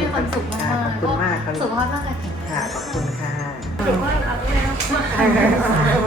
มีความสุขมากขอบคุณมากครับสุขภาพร่างกายแข็งแรงค่ะขอบคุณค่ะสุขภาพร่างกายแข็งแรง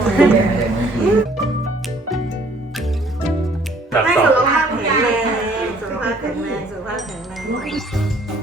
ให้สุขภาพแข็งแรงสุขภาพแข็งแรงสุขภาพแข็งแรง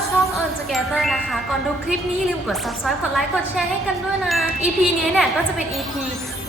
จอพบกับช่อง Earn Together นะคะ ก่อนดูคลิปนี้ลืมกด subscribe กดไลค์ กดแชร์ให้กันด้วยนะ EP นี้เนี่ยก็จะเป็น EP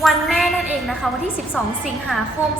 วันแม่นั่นเองนะคะ วันที่ 12 สิงหาคม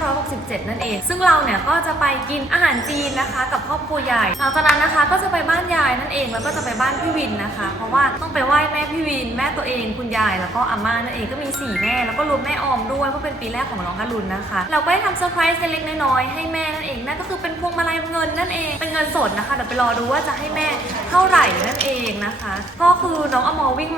2567 นั่นเอง ซึ่งเราเนี่ยก็จะไปกินอาหารจีนนะคะ กับครอบครัวใหญ่หลังจากนั้นนะคะก็จะไปบ้านยายนั่นเอง แล้วก็จะไปบ้านพี่วินนะคะ เพราะว่าต้องไปไหว้แม่พี่วิน แม่ตัวเองคุณยายแล้วก็อาม่านั่นเองก็มี 4 แม่ แล้วก็รวมแม่ออมด้วยเพราะเป็นปีแรกของน้องอรุณนะคะ เราก็ได้ทำเซอร์ไพรส์เล็กๆน้อยๆให้แม่นั่นเองนั่นก็คือเป็นพวงมาลัยเงินนั่นเองเป็นเงินสดนะคะเดี๋ยวไปรอดูว่าจะให้แม่เท่าไหร่นั่นเองนะคะ ก็คือน้องอมอวิ่ง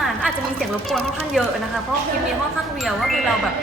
มาก็อาจจะมีเสียงรบกวนค่อนข้างเยอะนะคะ เพราะคลิปนี้ค่อนข้างเรียวก็คือเราแบบ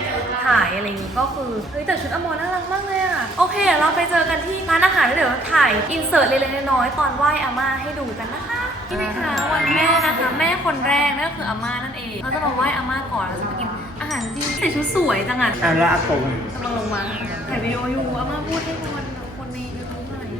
ถ่ายอะไรอย่างนี้ก็คือเฮ้ยแต่ชุดอมอน่ารักมากเลยอะโอเคเดี๋ยวเราไปเจอกันที่ร้านอาหารแล้วเดี๋ยวถ่ายอินเสิร์ตเล็กๆน้อยๆตอนไหว้อาม่าให้ดูกันนะคะนี่นะคะวันแม่นะคะแม่คนแรกนั่นก็คืออาม่านั่นเองเราจะมาไหว้อาม่าก่อนเราจะมากินอาหารจีนใส่ชุดสวยจังอะอะแล้วอากงกำลังลงมาถ่ายวิดีโออยู่อาม่าพูดให้คน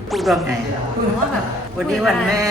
พูดว่าไงหรือว่าแบบวันนี้วันแม่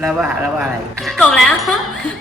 แล้วว่าแล้วว่าอะไรจบแล้ว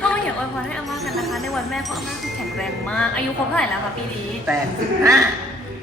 ก็มาอยากอวยพรให้อาม่ากันนะคะ ในวันแม่เพราะอาม่าคือแข็งแรงมาก อายุครบเท่าไหร่แล้วคะปีนี้แปดสิบห้า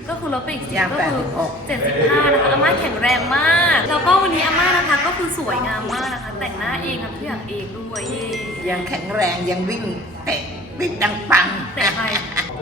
ก็คือลดไปอีกสิบย่างก็คือ86เจ็ดสิบห้านะคะอาม่าแข็งแรงมาก แล้วก็วันนี้อาม่านะคะก็คือสวยงามมากนะคะ แต่งหน้าเองทำทุกอย่างเองด้วยเย่ยังแข็งแรงยังวิ่งเตะวิ่งดังปังเตะใคร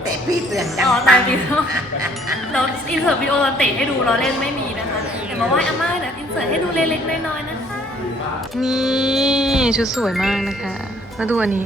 เตะพี่เตือนดังอ๋อปัตางมจริงแล้วเราอินเสิร์ตวิดีโอตอนเตะให้ดูเราเล่นไม่มีนะคะเดี๋ยวมาไหว้อาม่าเดี๋ยวอินเสิร์ตให้ดูเล็กๆน้อยๆนะคะ นี่ชุดสวยมากนะคะแล้วดูอันนี้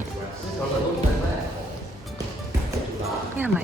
นี่ทำไม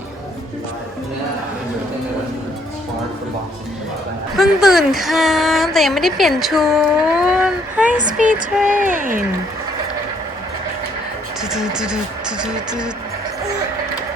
เพิ่งตื่นค่ะแต่ยังไม่ได้เปลี่ยนชุด Hi Speed Train ตุ๊ดตุ๊ดตุ๊ดตุ๊ดตุ๊ดตุ๊ด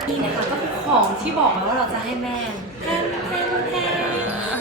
นี่นะคะก็คือของที่บอกมาว่าเราจะให้แม่แทนแทนแทน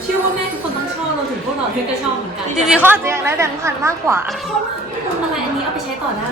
เชื่อว่าแม่ทุกคนต้องชอบเราถึงพวกเราที่ก็ชอบเหมือนกันจริงๆเขาอาจจะอยากได้แบงค์พันมากกว่า เพราะว่าพวงมาลัยอันนี้เอาไปใช้ต่อได้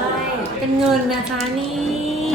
เป็นเงินนะจ๊ะนี่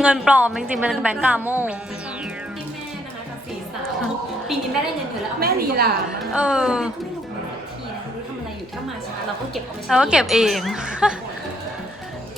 เงินปลอมจริงๆเป็นแบงค์กาโมให้แม่นะคะกับสีสาวปีนี้แม่ได้เงินเยอะแล้วแม่ลีลาเออแม่ก็ไม่ลงมาสักทีนะคะรู้ทำอะไรอยู่ถ้ามาช้าเราก็เก็บเอาไปใช้แล้วก็เก็บเอง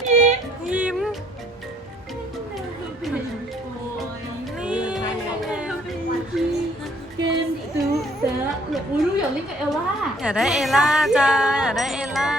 ยิ้มยิ้ม แต่อุ้ยลูกอยากเล่นกับเอลล่าอยากได้เอล่าจ้าอยากได้เอล่า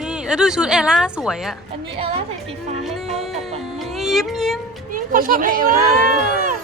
นี่แล้วดูชุดเอล่าสวยอะอันนี้เอลล่าใส่สีฟ้าให้เข้ากับวันแม่นี่ยิ้มยิ้มเขาชอบเอลล่า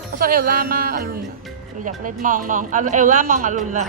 เขาชอบเอลล่ามากอรุณอะหนูอยากเล่นมองมองอะเอลล่ามองอรุณละ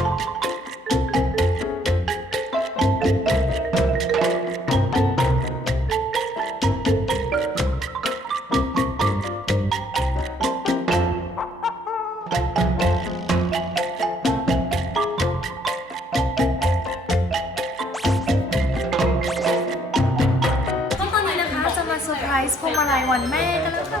ส์พวงมาลัยวันแม่กันแล้วค่ะ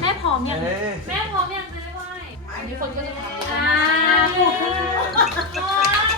แม่พร้อมยังแม่พร้อมยังจะได้ไหว้อันนี้คนก็จะอ่าพูดขึ้น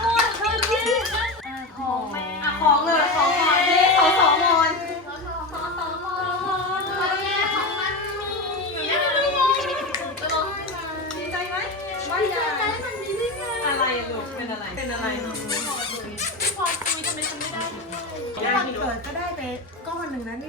พูดขึ้นที่อ่าของแม่อะของเลยของก่อน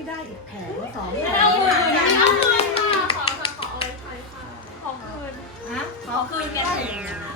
ได้อีกแผงสองเอาคืนเอาคืนค่ะขอขอเอาไปค่ะขอคืนนะขอคืนกัน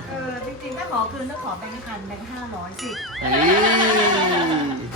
เออจริงๆถ้าขอคืนต้องขอแบงค์พันแบงค์ห้าร้อยสิ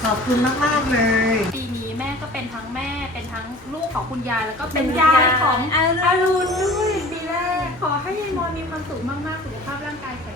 ขอบคุณมากๆเลยปีนี้แม่ก็เป็นทั้งแม่เป็นทั้งลูกของคุณยายแล้วก็เป็นยายของอารุณด้วยปีแรกขอให้ยายมอนมีความสุขมากๆสุขภาพร่างกายแข็ง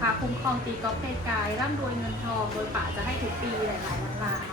พาคุ้มครองตีกอล์ฟเพกายร่ำรวยเงินทองโดยป่าจะให้ทุกปีหลายๆล้านล้าน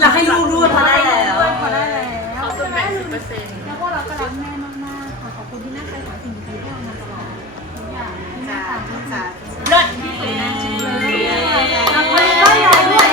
อยากให้ลูกรวยพอได้แล้วพอได้แล้วขอส่วนแบ่งสิบเปอร์เซ็นต์แล้วพวกเราก็รักแม่มากๆค่ะขอบคุณที่แม่เคยขอสิ่งดีๆให้เรามาตลอดทุกอย่างที่แม่ทำให้สาเลิศที่สุดในชีวิตเลยรักแม่ก็ใหญ่ด้วย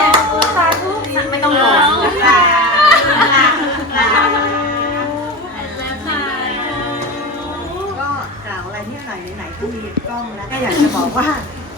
สาธุไม่ต้องร้อง กล้องแล้วก็อยากจะบอกว่า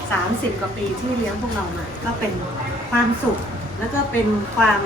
30 กว่าปีที่เลี้ยงพวกเรามา ก็เป็นความสุข แล้วก็เป็นความ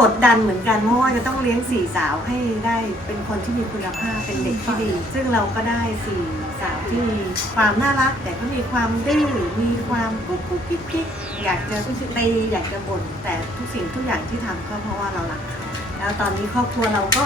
กดดันเหมือนกันเพราะว่าจะต้องเลี้ยงสี่สาวให้ได้เป็นคนที่มีคุณภาพเป็นเด็กที่ดี ซึ่งเราก็ได้สี่สาวที่มีความน่ารัก แต่ก็มีความดื้อมีความกุ๊กกุ๊กกิ๊กกิ๊กอยากจะตีอยากจะบ่นแต่ทุกสิ่งทุกอย่างที่ทำก็เพราะว่าเรารักเขาแล้วตอนนี้ครอบครัวเราก็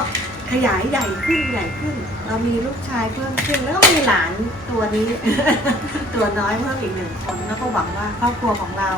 ขยายใหญ่ขึ้นใหญ่ขึ้น เรามีลูกชายเพิ่มขึ้นแล้วก็มีหลานตัวนี้ ตัวน้อยเพิ่มอีกหนึ่งคนแล้วก็หวังว่าครอบครัวของเรา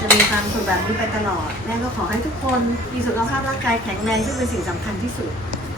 จะมีความสุขแบบนี้ไปตลอดแม่ก็ขอให้ทุกคนมีสุขภาพร่างกายแข็งแรงซึ่งเป็นสิ่งสำคัญที่สุด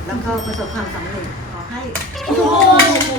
แล้วก็ประสบความสำเร็จขอให้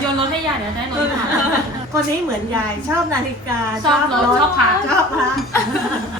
โยนรถให้ยายเดี๋ยวได้รถค่ะ คนนี้เหมือนยายชอบนาฬิกาชอบรถชอบพระ ชอบพระ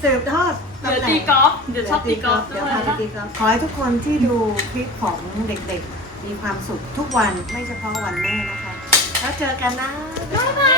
สืบทอด เดี๋ยวตีกอล์ฟเดี๋ยวชอบตีกอล์ฟด้เดี๋ยววยพาไปตีกอล์ฟขอให้ทุกคนที่ดูคลิปของเด็กๆ มีความสุขทุกวันไม่เฉพาะวันแม่นะคะ แล้วเจอกันนะบ๊ายบาย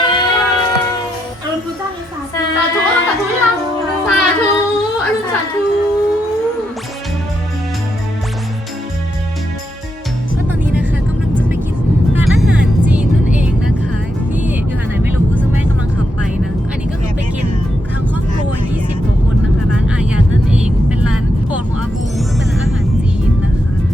อรุณพูดจ้าเลยสาธุสาธุสาธุยังสาธุอรุณสาธุ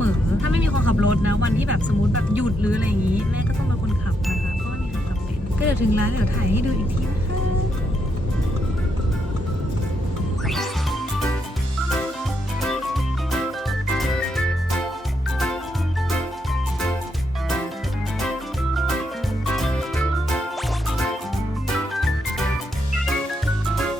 มอ ถ้าไม่มีคนขับรถนะ วันที่แบบสมมติแบบหยุดหรืออะไรอย่างนี้ แม่ก็ต้องเป็นคนขับนะคะ เพราะไม่มีใครขับเป็น ก็เดี๋ยวถึงร้านเดี๋ยวถ่ายให้ดูอีกทีนะคะ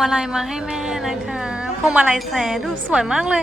มาลัยมาให้แม่นะคะพวงมาลัยแสดูสวยมากเลย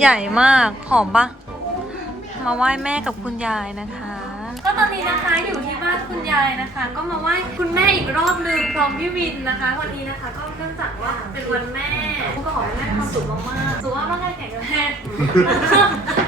ใหญ่มากหอมปะมาไหว้แม่กับคุณยายนะคะ ก็ตอนนี้นะคะอยู่ที่บ้านคุณยายนะคะ ก็มาไหว้คุณแม่อีกรอบหนึ่งพร้อมพี่วินนะคะ วันนี้นะคะ ก็เนื่องจากว่าเป็นวันแม่ก็ขอให้แม่มีความสุขมากๆสุขภาพร่างกายแข็งแรง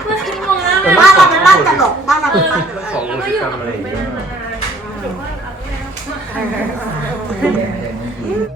เพื่อนมองหน้าแม่บ้านเราเป็นบ้านตลกบ้านเราเป็นบ้านตลกของแล้วกิก็จอยู่กรรมกับอะไรหนูอย่างไปเงี้ยนานๆถือว่าเอาไปแล้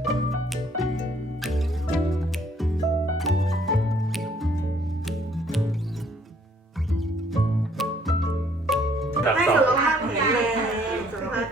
ว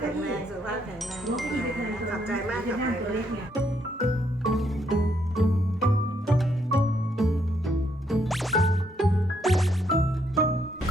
แข็งแรงสุขภาพแข็งแรงขอบใจมากขอบใจมาก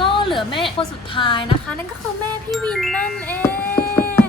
ก็เหลือแม่คนสุดท้ายนะคะ นั่นก็คือแม่พี่วินนั่นเอง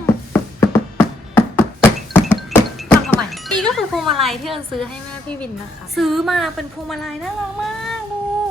ทำทำไมนี่ก็คือพวงมาลัยที่เอิญซื้อให้แม่พี่วินนะคะ ซื้อมาเป็นพวงมาลัยน่ารักมากลูก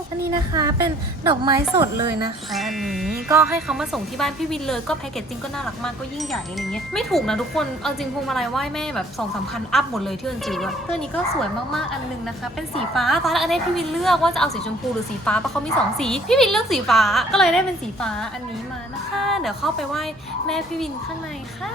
อันนี้นะคะเป็นดอกไม้สดเลยนะคะอันนี้ก็ให้เขามาส่งที่บ้านพี่วินเลยก็แพคเกจจิ้งก็น่ารักมากก็ยิ่งใหญ่อะไรเงี้ยไม่ถูกนะทุกคนเอาจริงพวงมาลัยไหว้แม่แบบสองสามพันอัพหมดเลยที่อิญซื้ออะตัวนี้ก็สวยมากๆอันนึงนะคะ เป็นสีฟ้าตอนแรกอันนี้พี่วินเลือกว่าจะเอาสีชมพูหรือสีฟ้าเพราะเขามีสองสีพี่วินเลือกสีฟ้าก็เลยได้เป็นสีฟ้าอันนี้มานะคะ เดี๋ยวเข้าไปไหว้แม่พี่วินข้างในค่ะ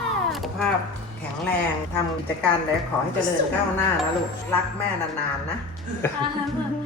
ภาพ ข็งแรงทำกิจการแล้วขอให้เจริญก้าวหน้านะลูก รักแม่นานๆนะ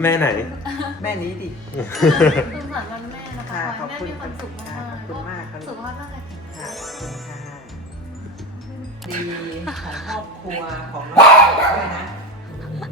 แม่ไหน แม่นี้ดิสงสารวันแม่นะคะค่ะขอให้แม่มีความสุขมากขอบคุณมากสุขภาพร่างกายแข็งแรงค่ะขอบคุณค่ะดีของครอบครัวของน้องด้วยนะ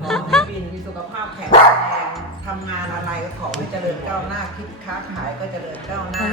ขอให้บินมีสุขภาพแข็งแรง ทำงานอะไรก็ขอให้เจริญก้าวหน้าคิดค้าขายก็เจริญก้าวหน้า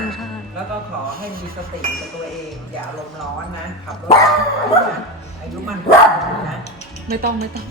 แล้วก็ขอให้มีสติกับตัวเอง อย่าอารมณ์ร้อนนะขับรถนะอายุมันก็นะไม่ต้องไม่ต้อง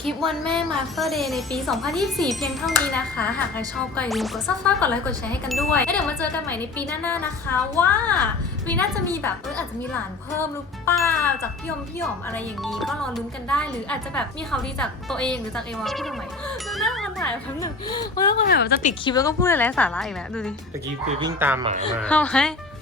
คลิปวันแม่มาเ t อร์เดย์ในปี 2024 เพียงเท่านี้นะคะ หากใครชอบก็อย่าลืมกดซับสไครต์กดไลค์กดแชร์ให้กันด้วยแล้วเดี๋ยวมาเจอกันใหม่ในปีหน้าๆนะคะ ว่าปีหน้าจะมีแบบเอออาจจะมีหลานเพิ่มหรือเปล่าจากพี่ยมพี่หอมอะไรอย่างนี้ ก็รอลุ้นกันได้ หรืออาจจะแบบมีข่าวดีจากตัวเองหรือจากเอวาพูดทำไมดูหน้าคนถ่ายแป๊บหนึงเมื่อคนแบบจะปิดคลิปแล้วก็พูดอะไรสาระอีกแล้วดูดิตะกี้ไปวิ่งตามหมามา ทำไม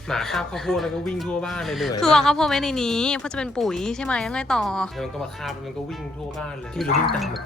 หมาคาบข้าวโพดแล้วก็วิ่งทั่วบ้านเลยเหนื่อยคือวางข้าวโพดไว้ในนี้เพราะจะเป็นปุ๋ยใช่ไหมยังไงต่อ แล้วมันก็มาคาบแล้วมันก็วิ่งทั่วบ้านเลยที่เราวิ่งตามอะ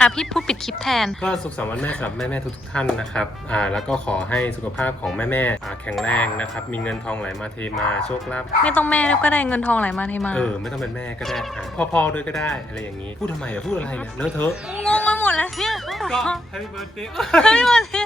อะพี่พูดปิดคลิปแทน ก็สุขสันต์วันแม่สำหรับแม่ๆทุกๆท่านนะครับ อ่า แล้วก็ขอให้สุขภาพของแม่ๆอ่าแข็งแรงนะครับ มีเงินทองไหลมาเทมาโชคลาภ ไม่ต้องแม่แล้วก็ได้เงินทองไหลมาเทมาเออ ไม่ต้องเป็นแม่ก็ได้อะพ่อๆด้วยก็ได้อะไรอย่างนี้ พูดทำไมอะพูดอะไรเนี่ยเลอะเทอะ งงไปหมดแล้วเนี่ยก็ Happy Birthday เฮ้ยวันนี้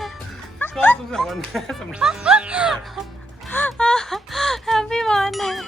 ก็สันต์วันแม่สำหรับ แฮปปี้วันเดย์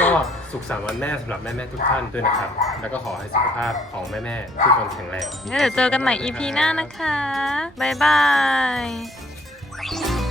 ก็สุขสันต์วันแม่สำหรับแม่ ๆ ทุกท่านด้วยนะครับ แล้วก็ขอให้สุขภาพของแม่ ๆ ทุกคนแข็งแรงงั้นเดี๋ยวเจอกันใหม่ EP หน้านะคะ บ๊ายบาย